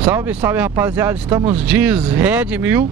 Salve, salve rapaziada, estamos de Red Mil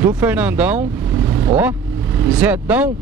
Do Fernandão. Ó, Zedão.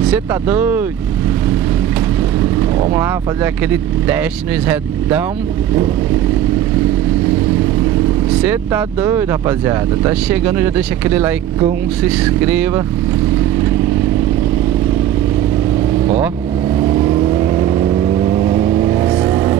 Você tá doido? Vamos lá fazer aquele teste no Zedão. Você tá doido rapaziada? Tá chegando, já deixa aquele like, se inscreva. Ó.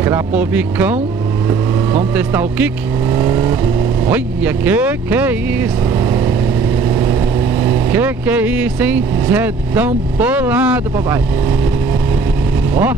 Crapovicão Vamos testar o kick Olha que que é isso? Que que é isso, hein? Zedão bolado, papai. Ó.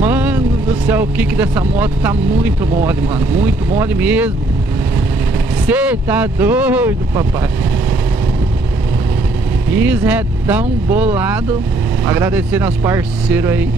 Mano do céu, o kick dessa moto tá muito mole, mano. Muito mole mesmo. Cê tá doido, papai. Zedão bolado. Agradecendo aos parceiros aí.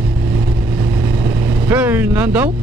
Fernandão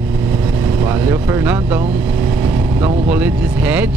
Valeu, Fernandão. Dá um rolê de Red.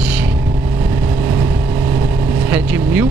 Red mil.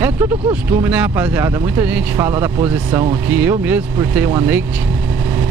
É tudo costume, né, rapaziada? Muita gente fala da posição aqui. Eu mesmo, por ter uma naked,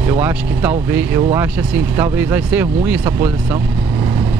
eu acho que talvez, eu acho assim, que talvez vai ser ruim essa posição.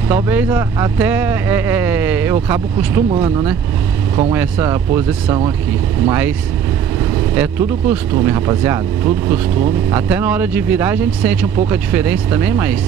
Talvez até é, é, eu acabo acostumando, né? Com essa posição aqui. Mas é tudo costume, rapaziada. Tudo costume. Até na hora de virar a gente sente um pouco a diferença também, mas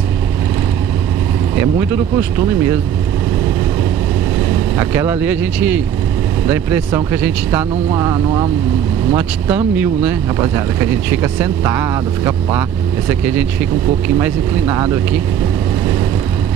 é muito do costume mesmo. Aquela ali a gente dá a impressão que a gente tá numa, numa uma Titan 1000, né, rapaziada? Que a gente fica sentado, fica pá. Esse aqui a gente fica um pouquinho mais inclinado aqui.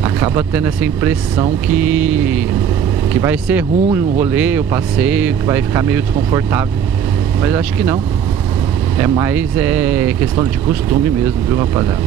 Acaba tendo essa impressão que que vai ser ruim o rolê, o passeio, que vai ficar meio desconfortável mas acho que não. É mais é, questão de costume mesmo, viu, rapaziada?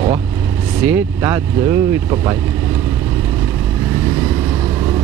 Ó, cê tá doido, papai.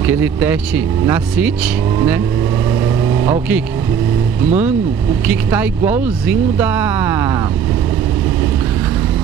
Aquele teste na City, né? Ó o kick. Mano, o kick tá igualzinho da...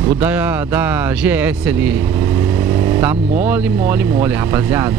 O da, da GS ali. Tá mole, mole, mole, rapaziada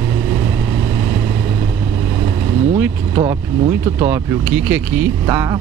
muito top, muito top. O kick aqui tá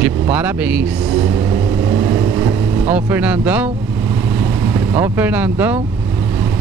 de parabéns. Ó o Fernandão. Ó o Fernandão.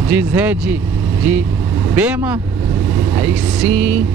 Diz Red de Bema. Aí sim.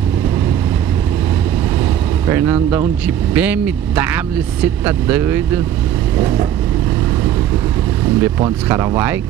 Fernandão de BMW, você tá doido? Vamos ver pra onde os caras vai.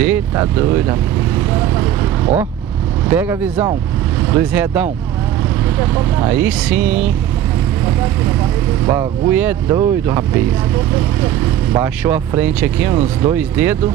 Você tá doido, Ó, pega a visão dos redão. Aí sim. Bagulho é doido, rapaz. Baixou a frente aqui uns dois dedos.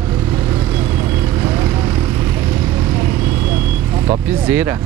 Topzera.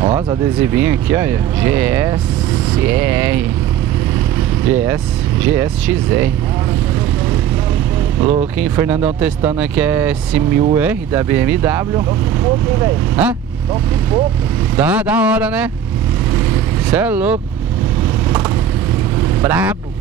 Ó, os adesivinhos aqui, olha. GSR. GS, GSXR. Louquinho, Fernandão testando aqui é S1000R da BMW. Dá um pouco, hein, velho? Hã? Dá um pouco. Dá, da hora, né? Você é louco. Brabo.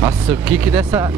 Nossa, o kick dessa,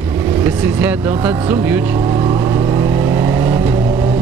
desses redão tá desumilde.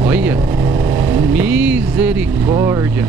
Olha. Misericórdia.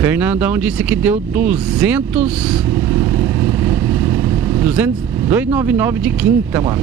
Fernandão disse que deu 200 299 de quinta, mano.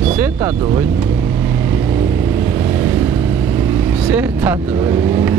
Você tá doido? Você tá doido?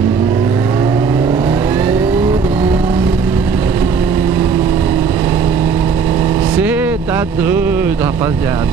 Você tá doido, rapaziada?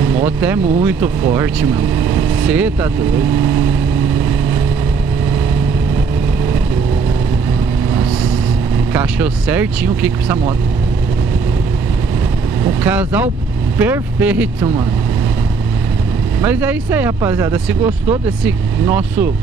A moto é muito forte, mano. Você tá doido? Encaixou certinho o que com essa moto. Um casal perfeito, mano. Mas é isso aí, rapaziada. Se gostou desse nosso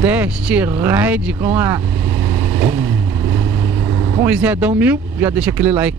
teste ride com a com o Zedão Mil, já deixa aquele like,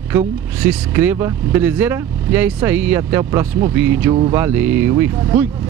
se inscreva, belezeira? E é isso aí, até o próximo vídeo. Valeu e fui!